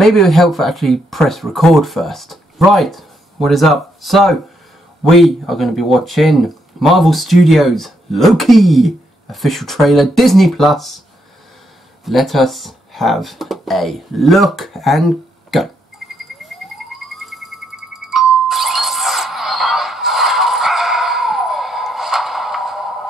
maybe it would help if I actually press record first. Right, what is up? So, we are going to be watching Marvel Studios Loki official trailer Disney Plus. Let us have a look and go.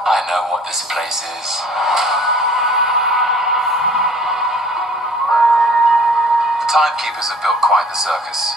I know what this place is. Timekeepers have built quite the circus.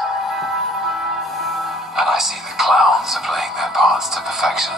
And I see the clowns are playing their parts to perfection.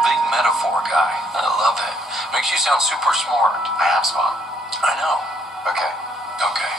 Big metaphor guy. I love it. Makes you sound super smart. I am smart. I know. Okay. Okay.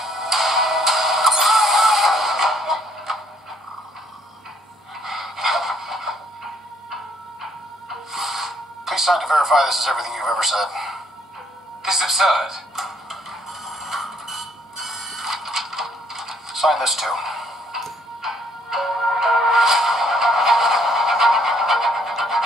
Please sign to verify this is everything you've ever said. This is absurd. Sign this too.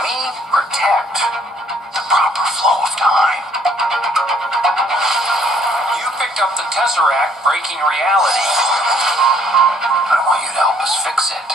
We protect the proper flow of time. You picked up the Tesseract breaking reality. I want you to help us fix it.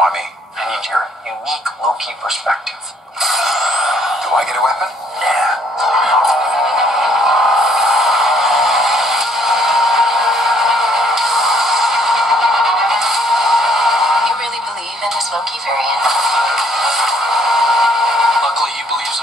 Why me? I need your unique Loki perspective. Do I get a weapon? Yeah.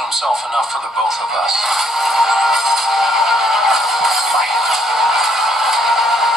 Himself enough for the both of us. Fine.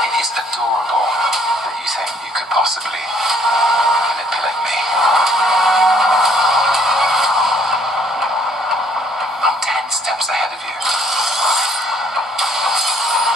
It is adorable that you think you could possibly manipulate me. I'm ten steps ahead of you.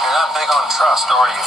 You're not big on trust, are you?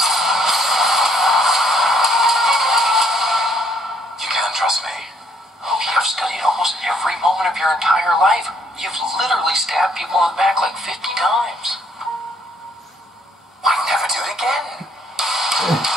You can trust me. Oh, you've studied almost every moment of your entire life. You've literally stabbed people in the back like 50 times. Why never do it again?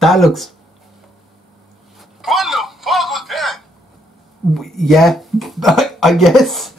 That looks, What the fuck was that? yeah, I guess.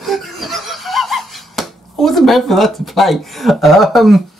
Meant for that to play. Um,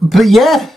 but yeah,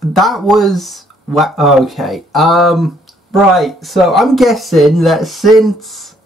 that was wa- okay. Um, right, so I'm guessing that since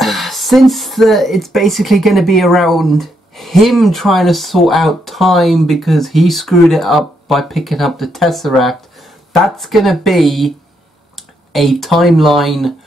since the, it's basically going to be around him trying to sort out time because he screwed it up by picking up the Tesseract, that's going to be a timeline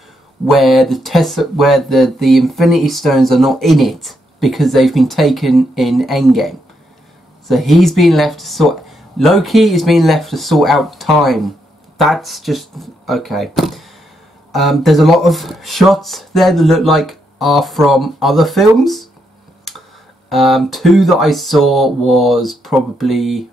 where the Tess where the the Infinity Stones are not in it because they've been taken in Endgame. So he's been left to sort. Loki is being left to sort out time. That's just okay. Um, there's a lot of shots there that look like are from other films. Um, two that I saw was probably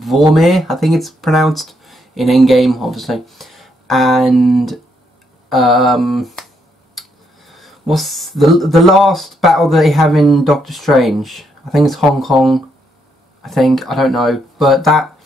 Vormir, I think it's pronounced in Endgame, obviously, and um, what's the the last battle they have in Doctor Strange? I think it's Hong Kong. I think I don't know, but that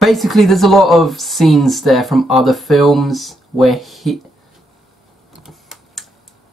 basically there's a lot of scenes there from other films where he.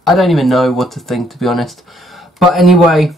I don't even know what to think to be honest, but anyway,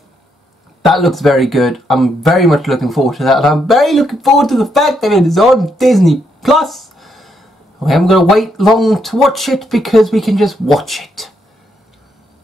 that looks very good. I'm very much looking forward to that, and I'm very looking forward to the fact that it is on Disney Plus. We haven't got to wait long to watch it because we can just watch it.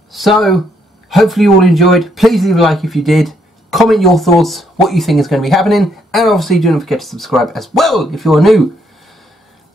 So, hopefully you all enjoyed. Please leave a like if you did. Comment your thoughts, what you think is going to be happening, and obviously do not forget to subscribe as well if you are new.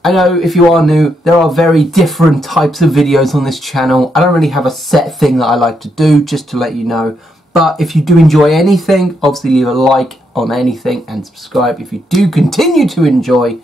I know if you are new, there are very different types of videos on this channel. I don't really have a set thing that I like to do, just to let you know. But if you do enjoy anything, obviously leave a like on anything and subscribe if you do continue to enjoy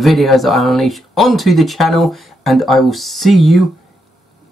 videos that I unleash onto the channel. And I will see you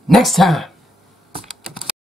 next time.